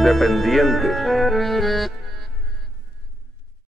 Independientes.